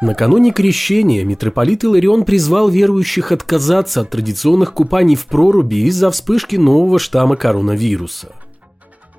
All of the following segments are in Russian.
Накануне крещения митрополит Иларион призвал верующих отказаться от традиционных купаний в проруби из-за вспышки нового штамма коронавируса.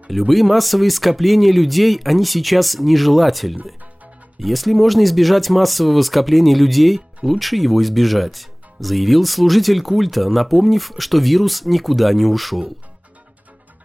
Любые массовые скопления людей, они сейчас нежелательны. Если можно избежать массового скопления людей, лучше его избежать, заявил служитель культа, напомнив, что вирус никуда не ушел.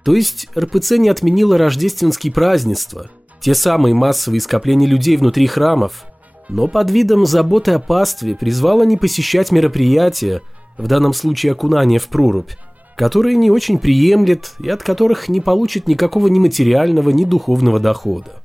То есть РПЦ не отменила рождественские празднества, те самые массовые скопления людей внутри храмов, но под видом заботы о пастве призвала не посещать мероприятия, в данном случае окунание в прорубь, которые не очень приемлет и от которых не получит никакого ни материального, ни духовного дохода.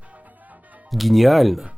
Гениально.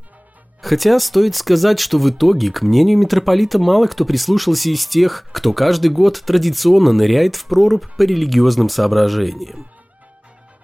Хотя стоит сказать, что в итоге, к мнению митрополита, мало кто прислушался из тех, кто каждый год традиционно ныряет в прорубь по религиозным соображениям.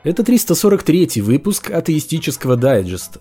Это 343 выпуск атеистического дайджеста.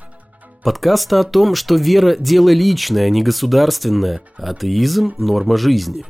Подкаста о том, что вера – дело личное, а не государственное, а атеизм – норма жизни.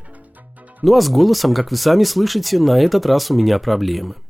Ну а с голосом, как вы сами слышите, на этот раз у меня проблемы –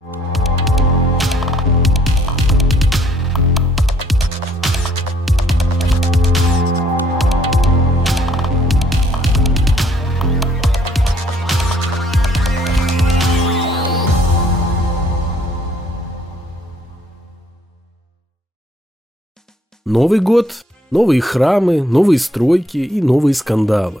Новый год, новые храмы, новые стройки и новые скандалы.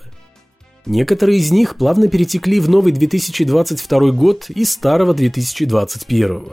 Некоторые из них плавно перетекли в новый 2022 год из старого 2021.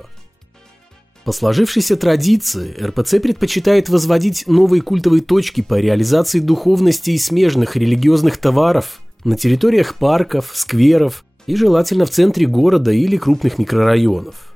По сложившейся традиции, РПЦ предпочитает возводить новые культовые точки по реализации духовности и смежных религиозных товаров на территориях парков, скверов и желательно в центре города или крупных микрорайонов.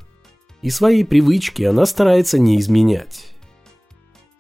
И свои привычки она старается не изменять.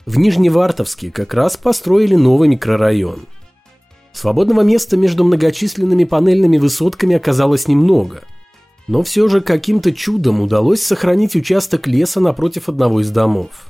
В Нижневартовске как раз построили новый микрорайон. Свободного места между многочисленными панельными высотками оказалось немного. Но все же каким-то чудом удалось сохранить участок леса напротив одного из домов.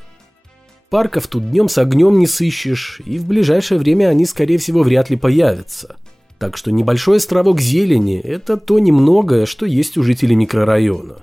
Парков тут днем с огнем не сыщешь, и в ближайшее время они, скорее всего, вряд ли появятся. Так что небольшой островок зелени – это то немногое, что есть у жителей микрорайона.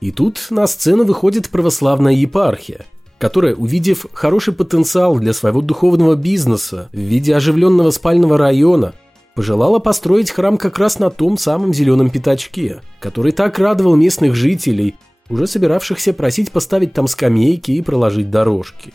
И тут на сцену выходит православная епархия, которая, увидев хороший потенциал для своего духовного бизнеса в виде оживленного спального района, пожелала построить храм как раз на том самом зеленом пятачке, который так радовал местных жителей, уже собиравшихся просить поставить там скамейки и проложить дорожки.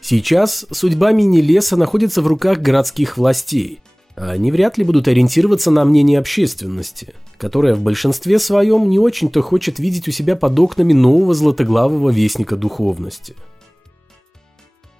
Сейчас судьба мини-леса находится в руках городских властей, они вряд ли будут ориентироваться на мнение общественности – которая в большинстве своем не очень-то хочет видеть у себя под окнами нового златоглавого вестника духовности.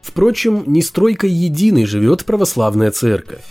Впрочем, не стройкой единой живет православная церковь.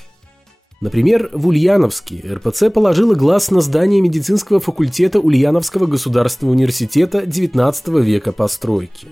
Например, в Ульяновске РПЦ положила глаз на здание медицинского факультета Ульяновского государственного университета XIX века постройки.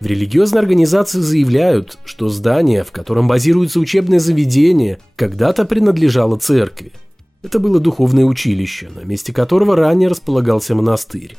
В религиозной организации заявляют, что здание, в котором базируется учебное заведение, когда-то принадлежало церкви – это было духовное училище, на месте которого ранее располагался монастырь.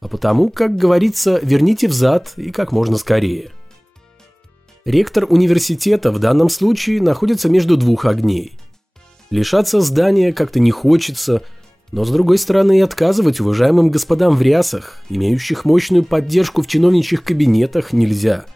А потому, как говорится, верните взад и как можно скорее. Ректор университета в данном случае находится между двух огней. Лишаться здания как-то не хочется, но с другой стороны и отказывать уважаемым господам в рясах, имеющих мощную поддержку в чиновничьих кабинетах, нельзя.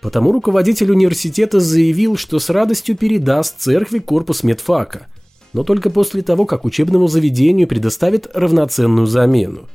Потому руководитель университета заявил, что с радостью передаст церкви корпус медфака – но только после того, как учебному заведению предоставят равноценную замену,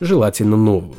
желательно новую.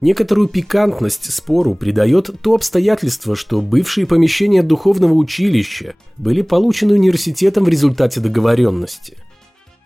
Некоторую пикантность спору придает то обстоятельство, что бывшие помещения духовного училища были получены университетом в результате договоренности.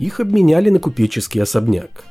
Их обменяли на купеческий особняк.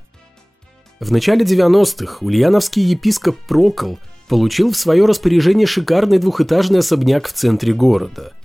В начале 90-х ульяновский епископ Прокол получил в свое распоряжение шикарный двухэтажный особняк в центре города –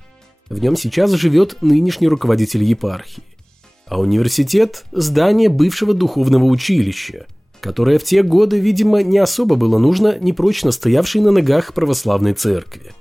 в нем сейчас живет нынешний руководитель епархии. А университет – здание бывшего духовного училища, которое в те годы, видимо, не особо было нужно непрочно стоявшей на ногах православной церкви.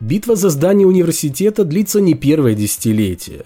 Битва за здание университета длится не первое десятилетие.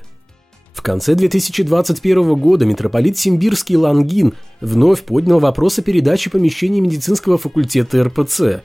В конце 2021 года митрополит Симбирский Лангин вновь поднял вопрос о передаче помещений медицинского факультета РПЦ.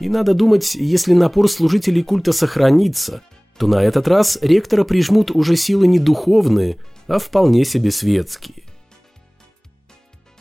И надо думать, если напор служителей культа сохранится, то на этот раз ректора прижмут уже силы не духовные, а вполне себе светские.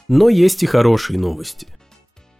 Но есть и хорошие новости.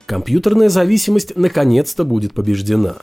Компьютерная зависимость наконец-то будет побеждена.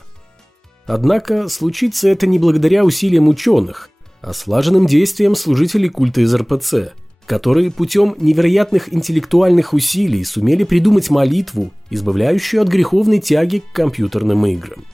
Однако случится это не благодаря усилиям ученых, а слаженным действиям служителей культа из РПЦ, которые путем невероятных интеллектуальных усилий сумели придумать молитву, избавляющую от греховной тяги к компьютерным играм.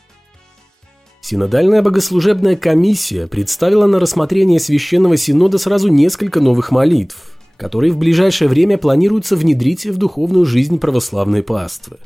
Синодальная богослужебная комиссия представила на рассмотрение Священного Синода сразу несколько новых молитв, которые в ближайшее время планируется внедрить в духовную жизнь православной паствы.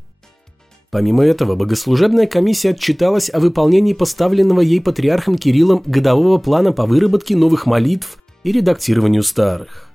Помимо этого, богослужебная комиссия отчиталась о выполнении поставленного ей патриархом Кириллом годового плана по выработке новых молитв и редактированию старых.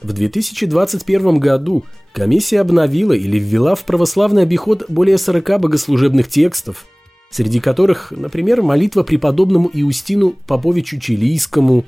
В 2021 году комиссия обновила или ввела в православный обиход более 40 богослужебных текстов, среди которых, например, молитва преподобному Иустину Поповичу Чилийскому,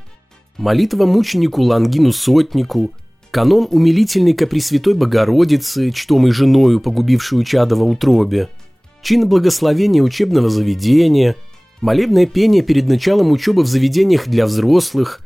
молитва мученику Лангину Сотнику, канон умилительника Пресвятой Богородицы, чтомой женою, погубившую чадо во утробе, чин благословения учебного заведения, молебное пение перед началом учебы в заведениях для взрослых,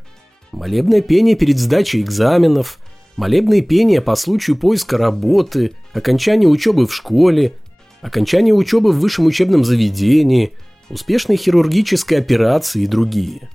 молебное пение перед сдачей экзаменов, молебное пение по случаю поиска работы, окончания учебы в школе – окончание учебы в высшем учебном заведении, успешной хирургической операции и другие.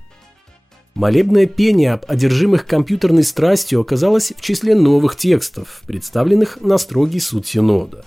Молебное пение об одержимых компьютерной страстью оказалось в числе новых текстов, представленных на строгий суд Синода.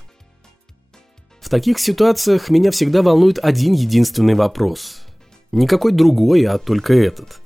В таких ситуациях меня всегда волнует один единственный вопрос. Никакой другой, а только этот.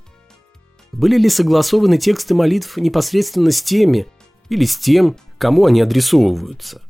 Были ли согласованы тексты молитв непосредственно с теми или с тем, кому они адресовываются?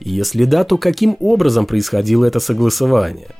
Если да, то каким образом происходило это согласование?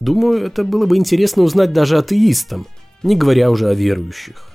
Думаю, это было бы интересно узнать даже атеистам, не говоря уже о верующих.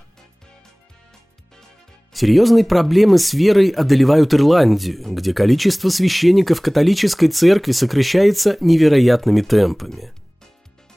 Серьезные проблемы с верой одолевают Ирландию, где количество священников католической церкви сокращается невероятными темпами.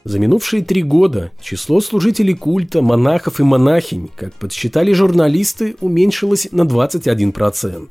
За минувшие три года число служителей культа, монахов и монахинь, как подсчитали журналисты, уменьшилось на 21%.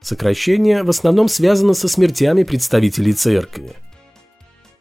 Сокращение в основном связано со смертями представителей церкви.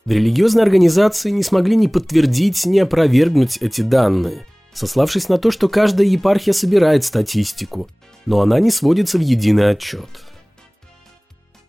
В религиозной организации не смогли ни подтвердить, ни опровергнуть эти данные, сославшись на то, что каждая епархия собирает статистику, но она не сводится в единый отчет.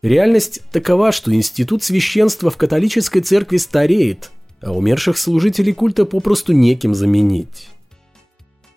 Реальность такова, что институт священства в католической церкви стареет, а умерших служителей культа попросту неким заменить.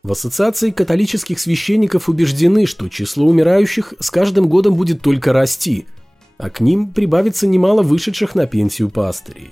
В Ассоциации католических священников убеждены, что число умирающих с каждым годом будет только расти, а к ним прибавится немало вышедших на пенсию пастырей.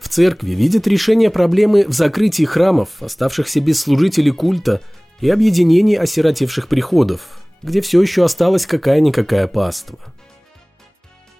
В церкви видят решение проблемы в закрытии храмов, оставшихся без служителей культа, и объединении осиротевших приходов, где все еще осталась какая-никакая паства.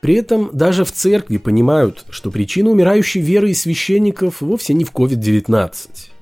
При этом даже в церкви понимают, что причина умирающей веры и священников вовсе не в COVID-19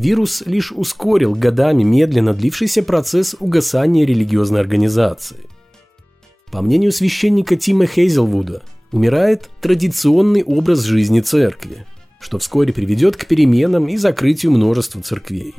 вирус лишь ускорил годами медленно длившийся процесс угасания религиозной организации. По мнению священника Тима Хейзелвуда, умирает традиционный образ жизни церкви, что вскоре приведет к переменам и закрытию множества церквей.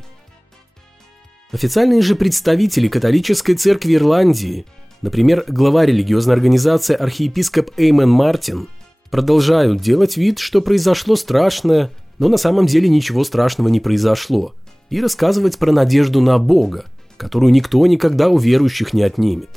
Официальные же представители католической церкви Ирландии, например, глава религиозной организации архиепископ Эймен Мартин, продолжают делать вид, что произошло страшное, но на самом деле ничего страшного не произошло, и рассказывать про надежду на Бога, которую никто никогда у верующих не отнимет.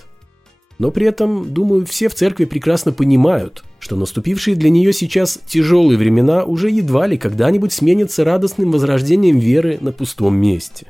Но при этом, думаю, все в церкви прекрасно понимают, что наступившие для нее сейчас тяжелые времена уже едва ли когда-нибудь сменятся радостным возрождением веры на пустом месте.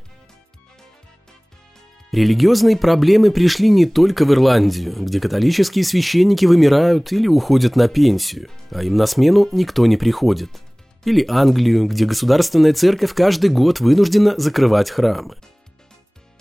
Религиозные проблемы пришли не только в Ирландию, где католические священники вымирают или уходят на пенсию, а им на смену никто не приходит – или Англию, где государственная церковь каждый год вынуждена закрывать храмы.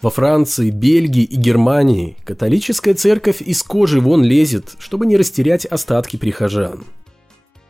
Во Франции, Бельгии и Германии католическая церковь из кожи вон лезет, чтобы не растерять остатки прихожан.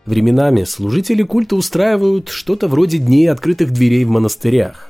Временами служители культа устраивают что-то вроде дней открытых дверей в монастырях.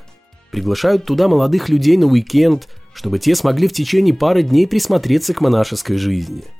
Приглашают туда молодых людей на уикенд, чтобы те смогли в течение пары дней присмотреться к монашеской жизни –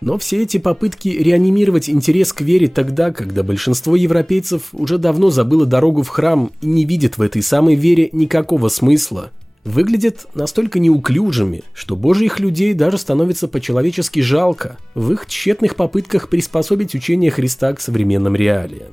но все эти попытки реанимировать интерес к вере тогда, когда большинство европейцев уже давно забыло дорогу в храм и не видит в этой самой вере никакого смысла, выглядят настолько неуклюжими, что божьих людей даже становится по-человечески жалко в их тщетных попытках приспособить учение Христа к современным реалиям.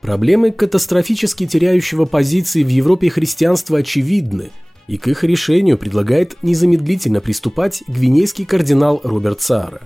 Проблемы катастрофически теряющего позиции в Европе христианства очевидны – и к их решению предлагает незамедлительно приступать гвинейский кардинал Роберт Сара.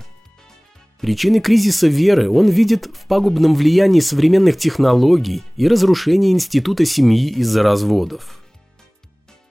Причины кризиса веры он видит в пагубном влиянии современных технологий и разрушении института семьи из-за разводов.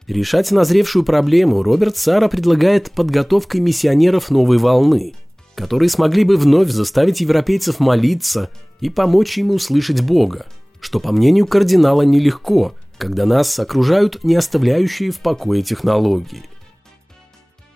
Решать назревшую проблему Роберт Сара предлагает подготовкой миссионеров новой волны, которые смогли бы вновь заставить европейцев молиться и помочь им услышать Бога, что, по мнению кардинала, нелегко, когда нас окружают не оставляющие в покое технологии.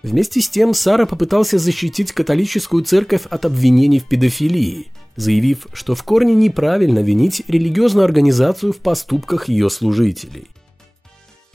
Вместе с тем Сара попытался защитить католическую церковь от обвинений в педофилии, заявив, что в корне неправильно винить религиозную организацию в поступках ее служителей.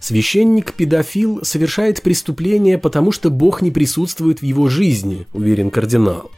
Священник-педофил совершает преступление, потому что Бог не присутствует в его жизни, уверен кардинал.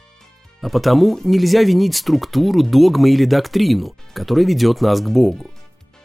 А потому нельзя винить структуру, догмы или доктрину, которая ведет нас к Богу.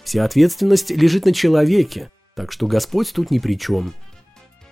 Вся ответственность лежит на человеке, так что Господь тут ни при чем.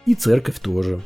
И церковь тоже.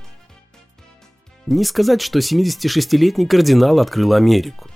Не сказать, что 76-летний кардинал открыл Америку.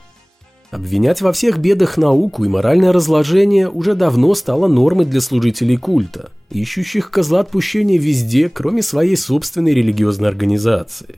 Обвинять во всех бедах науку и моральное разложение уже давно стало нормой для служителей культа, ищущих козла отпущения везде, кроме своей собственной религиозной организации.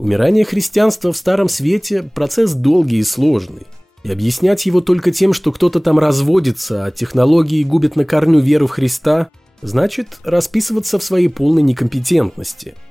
Умирание христианства в Старом Свете – процесс долгий и сложный, и объяснять его только тем, что кто-то там разводится, а технологии губят на корню веру в Христа, значит расписываться в своей полной некомпетентности –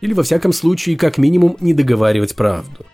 или во всяком случае как минимум не договаривать правду.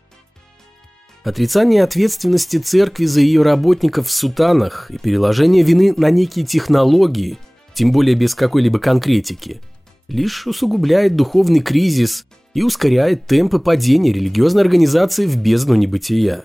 Отрицание ответственности церкви за ее работников в сутанах и переложение вины на некие технологии, тем более без какой-либо конкретики, лишь усугубляет духовный кризис и ускоряет темпы падения религиозной организации в бездну небытия.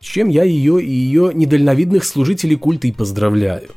С чем я ее и ее недальновидных служителей культа и поздравляю.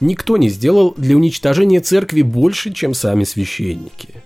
Никто не сделал для уничтожения церкви больше, чем сами священники.